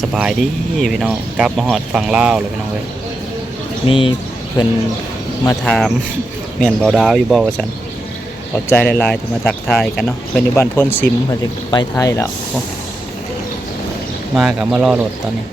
สบายดีพี่น้องกลับมาหอดฝั่งลาวเลยพี่น้องเว้ยมีเพิ่อนมาถามเมียนเบาดาวอยู่บ่ว่าซั่นขอบใจหลายๆที่มาตักทายกันเนาะเพิ่นอยู่บ้านพ้นซิมเพิ่นจะไปไทยแล้วมากับมารอรถตอนนี้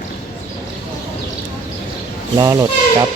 รอรถกลับ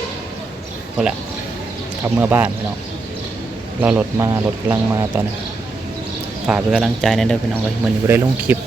พุ่นแหละกลับเมื่อบ้านพี่น้องรอรถมารถกำลังมาตอนนี้ฝากเป็นกำลังใจในเด้อพี่น้องเว้ยมื้อนี้บ่ได้ลงคลิป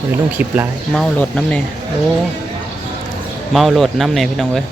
เลยลงคลิปหลาย เมาโหลดน้ำเน่โอ้เมาโหลดน้ำเน่พี่น้องเว้ย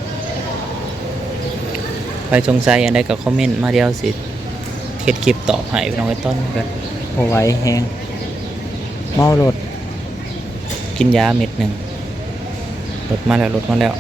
ใครสงสัยอันใดก็คอมเมนต์มาเดียวสิเฮ็ดคลิปตอบให้พี่น้องไว้ต้นกันโอไว้แฮงเมาโหลด กินยาเม็ดหนึ่งรถมาแล้วรถมาแล้ว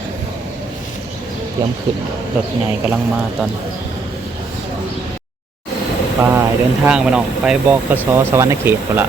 เตรียมขึ้นรถใหญ่กำลังมาตอนไปเดินทางไปน้องไปบอกกสสวรรณเขตพุ่นละ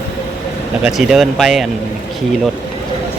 แล้วก็ชีเดินไปอันขี่รถ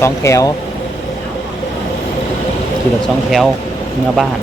สองแถวขี่รถสองแถวเมื่อบ้าน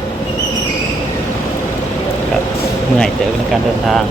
ก็เมื่อยเจอในการเดินทาง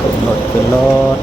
ขึ้นรถขึ้นรถ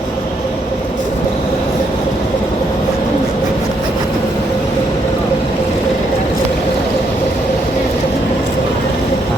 ไป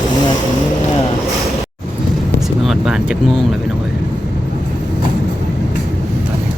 ถึงเมื่อถึงเมื่อสิบหอดบ้านจักโมงแล้วพี่น้องเอ้ยตอนนี้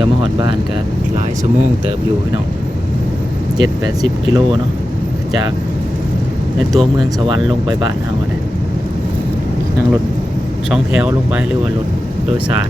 เพื่อมาหอดบ้านก็หลายชั่วโมงเติบอยู่พี่น้องเจ็ดแปดสิบกิโลเนาะจากในตัวเมืองสวรรค์ลงไปบ้านเฮาเลยนั่งรถช่องแถวลงไปหรือว่ารถโดยสาร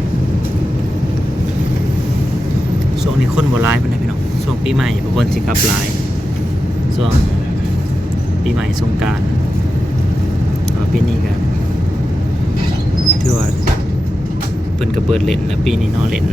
ช่วงนี้คนบ่ร้ายปานใดพี่น้องช่วงปีใหม่บางคนสิกลับหลายช่วงปีใหม่สงการปีนี้ก็ถือว่าเพิ่นก็เปิดเล่นแล้วปีนี้นาะเล่น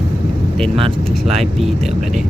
เล่นมาหลายปีเติบแล้วเด้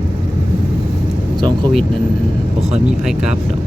ช่วงโควิดนั้นบ่ค่อยมีไผกลับดอก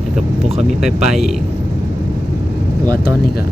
แล้วก็บ่ค่อยมีไผไปแต่ว่าตอนนี้ก็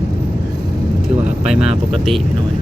ถือว่าไปมาปกติพี่น้อย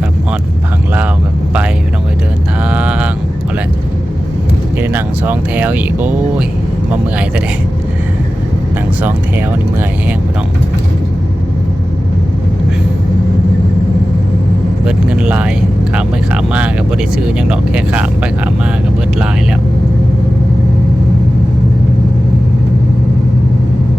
กับฮอดพังลาวกับไปไม่ต้องไปเดินทางเอาแหละนี่หนังสองแถวอีกโอ้ยมาเมื่อยซะเด้ สองแถวนี่เมื่อยแห้งพี่น้องเบิดเงินลายขามไปขามมากับบริซื้อยังดอกแค่ขามไปขามมากับเบิดลายแล้ว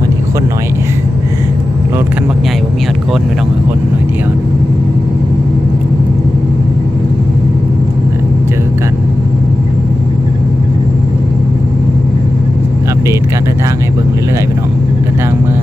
วันนี้คนน้อยรถคันบักใหญ่บ่มีหัดคนไม่ต้องคนหน่อยเดียว เจอกัน อัปเด ตการเดินทางให้เบิ่งเรื่อยๆพี่น้องเดินทางเมื่อ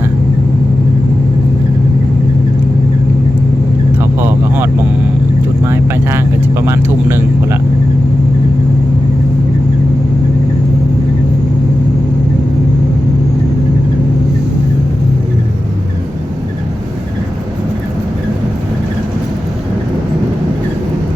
ท่าพอก็ฮอดมองจุดหมายปลายทางก็จะประมาณทุ่มหนึ่งคนละ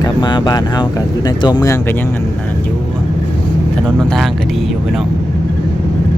กลับมาบ้านเฮาก็อยู่ในตัวเมืองก็ยังอันอยู่ถนนหนทางก็ดีอยู่พี่น้อง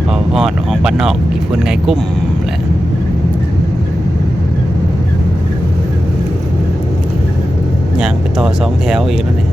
พอฮอดออกบ้านนอกกี่ฝุ่นไงกุ้มแหละยางไปต่อสองแถวอีกแล้วเนี่ย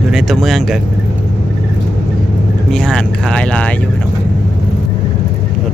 อยู่ในตัวเมืองก็มีห่านขายลายอยู่พี่น้องรถ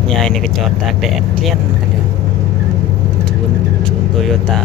ใหญ่นี่ก็จอดตากแดดเลี้ยนกันอยู่ชุนชุนโตโยต้า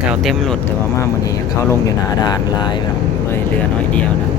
เก่าเต็มรถแต่ว่ามาเมื่อนี้เขาลงอยู่หนาด่านลายพี่น้องเลยเหลือน้อยเดียวนะ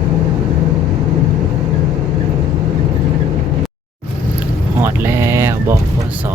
หอดแล้วบอกพส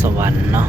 สวรรค์เนาะ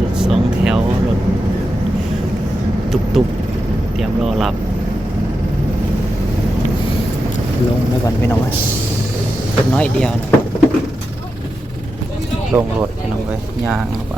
รถสองแถวรถตุกตุกๆเตรียมรอรับ ลงในวันไปหน่อยเป็นน้อยเดียวนะลงรถไปน่องไปย่างเอาป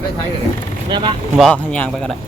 ไม่ใช่เนี่ยปะบ่ให้ย่างไปก็ได้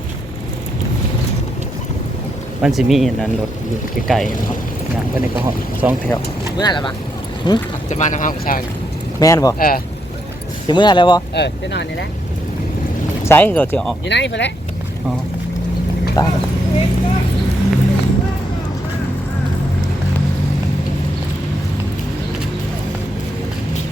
มันสิมีอันนั้นรถอยู่ไกลๆเนาะยางไปในกระหอบสองแถวเมื่อไหร่ละปะหึจะมาทำห้องชายแม่นบ่เออสิเมื่อแล้วบ่เออจะนอนนี่แหละไสก็สิออกอยู่ไหนไปแล้วอ๋อตาย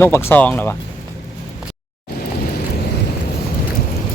ลงปักซองหรอวะ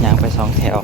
ยางไปสองแถว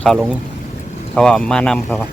เขาลง เขาว่ามานำเขาว่า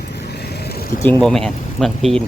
จริงๆโบแมนเมืองพีน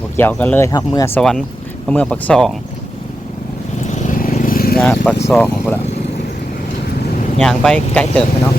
บกเกี่ยวกันเลยครับเมื่อสวรรค์เมื่อปักซองนะปักซองของพวกเราย่างไปไกลเติบไปเนาะ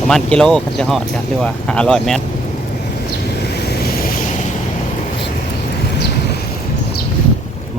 ประมาณกิโลคันจะหอดกันหรือว่าหาร้อยเมตร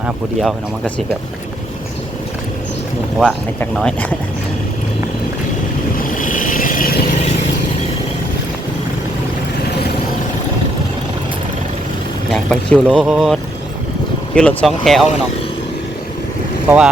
มาผู้เดียวเนาะมันก็สิแบบว่าในจักน้อยอยากไปคิวรถคิวรถสองแถวกันเนาะเพราะว่า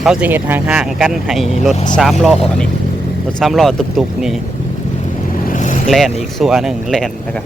เขาจะเห็ดห่างๆกันให้รถสามล้อนี่รถสามล้อตุกๆนี่แล่นอีกส่วนหนึ่งแล่นแล้วก็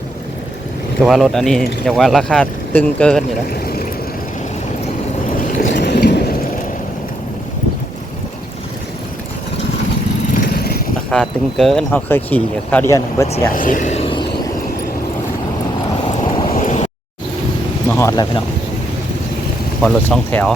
แต่ว่ารถอันนี้อยาว่าราคาตึงเกินอยู่แล้วาคาตึงเกินเขาเคยขี่คราวเดียวหนึ่งเบิดเสียสิบมาหอดแล้วพี่น้องบนรถสองแถว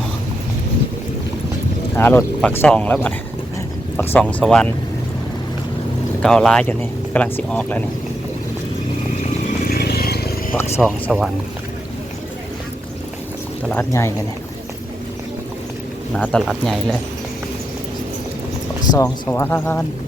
หารถปักซองแล้วบัดปักซองสวรรค์เก่าร้ายอยู่นี่กำลังสิออกแล้วนี่ปักซองสวรรค์ตลาดใหญ่กันเนี่ยหนาตลาดใหญ่เลยปักซองสวรรค์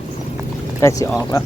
ได้สิออกแล้ว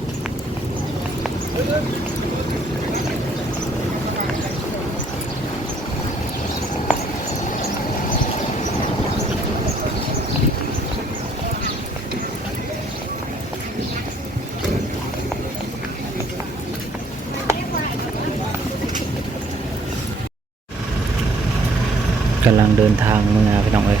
กำลังเดินทางเมื่อพี่น้องเอ้ย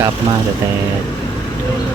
กลับมาแต่แต่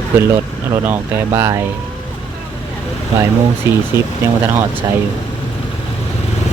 ขึ้นรถรถออกแต่บ่ายบ่ายโมงสี่สิบยังมาทันหอดใช้อยู่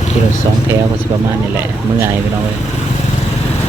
ขี่รถสองแถวก็สิประมาณนี่แหละเมื่อยไปน้องเลย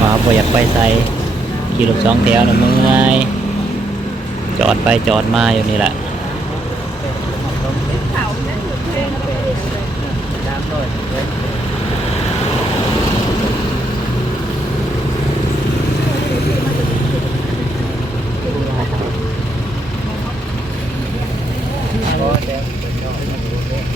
มาบ่อยากไปใส่ขี่รถสองแถวน่ะเมื่อยจอดไปจอดมาอยู่นี่แหละ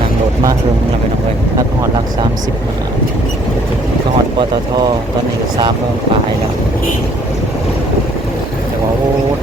นั่งรถมากลงแล้วไปน้องเอ้ยรักหอดรักสามสิบมาก็หอดปตทตอนนี้ก็สามเริ่มปลายแล้วแต่ว่าโอ้ย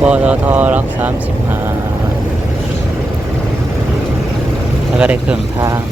ปตทรักสามสิบห้าแล้วก็ได้เครื่องทาง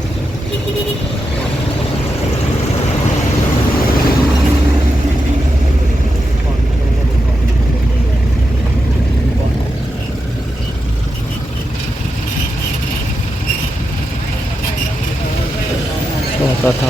ปตท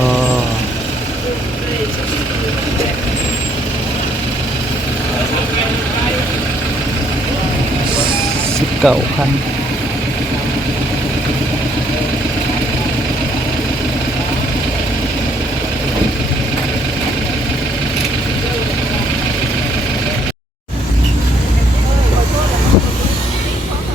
สิบเก้าพัน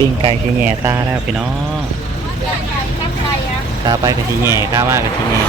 ปิ้งไก่สีแหน่ตาแล้วบ้างปิ้งไก่สีแหน่ตาแล้วพี่น้องตาไปกับสีแหน่ข้ามากับสีแหน่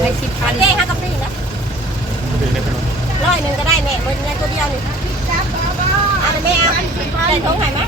ไม่สิบพันเด้ค่ะกับนี่นะร้อยหนึ่งก็ได้แม่มันยังตัวเดียวนี่เอาแม่เอาได้ทงไหนไหม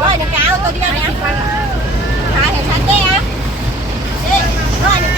ร้อยหนึ่งก็เอาตัวเดียวนี่ยขายให้ฉันเด้อะเด้ร้อยหนึ่ง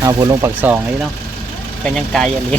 เอาผมลงปักสองนี่เนาะเป็นยังไกลอย่าเลี้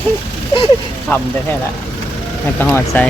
ทำได้แค่ละให้กระหอดใส่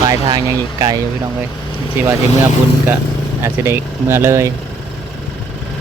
ปลายทางยังอีกไกลอยู่พี่น้องเลยที่ว่าที่เมื่อบุญก็อาจจะได้เมื่อเลย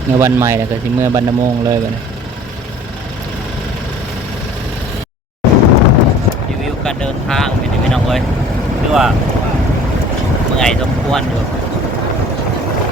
เมื่อวันใหม่แล้วก็ที่เมื่อบันนโมงเลยบัดนี้รีวิวการเดินทางเป็นพี่น้องเลยคือว่าเมื่อยสมควรอยู่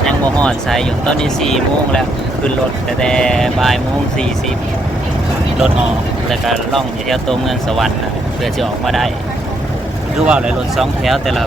ยังบ่หอดใส่อยู่ตอนนี้สี่โมงแล้วขึ้นรถแต่แต่บ่ายโมงสี่สิบรถออกแล้วก็ล่องอยู่แถวตัวเมืองสวรรค์นะเพื่อจะออกมาได้คือว่าเลยรถสองแถวแต่ละ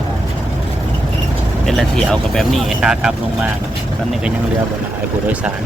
เป็นละเที่ยวกับแบบนี้ขากลับลงมาตอนนี้ก็ยังเรือบนหลายผู้โดยสาร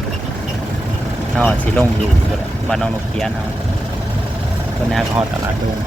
นอสิลงอยู่บ้านน้องนกเขียนเอาตอนนี้ก็ฮอดตลาดดง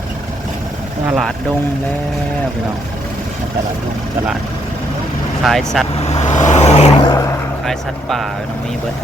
ตลาดดงแล้วพี่น้องตลาดดงตลาด ขายสัตว์ขายสัตว์ป่าน้องมีเบิด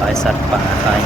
ขายสัตว์ป่าขาย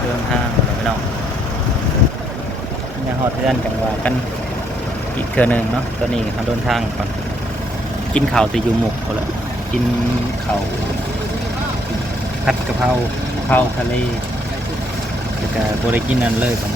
เรื่องห้างพี่น้องยังฮอดเทือนจังหวะกันอีกเทือหนึ่งเนาะตอนนี้เขาเดินทางก่อนกินข้าวตีอยู่หมกเขาละกินข้าวผัดกะเพราข้าทะเลแล้วก็บริกินนั่นเลยก่อน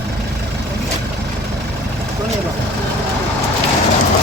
เน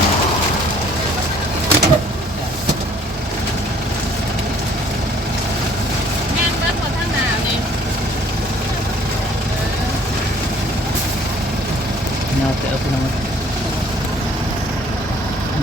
าะเจอพี่น้อง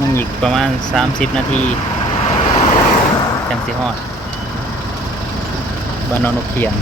มันอีกประมาณ 30 นาทีจังสิฮอดบ้านนอนนกเขียน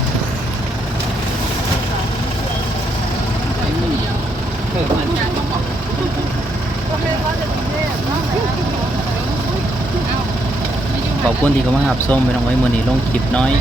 ขอบคุณที่เขามาหับส้มไปลองไว้มือนี้ลงคลิปน้อย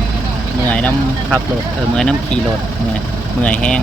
เมื่อยน้ำขับรถเออเมื่อยน้ำขี่รถเมื่อยเมื่อยแห้ง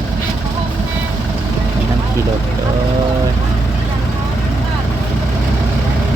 น้ำขี่รถเออ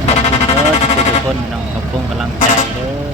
ขอบคุณเด้อทุกคนน้องขอบคุณกำลังใจเด้อ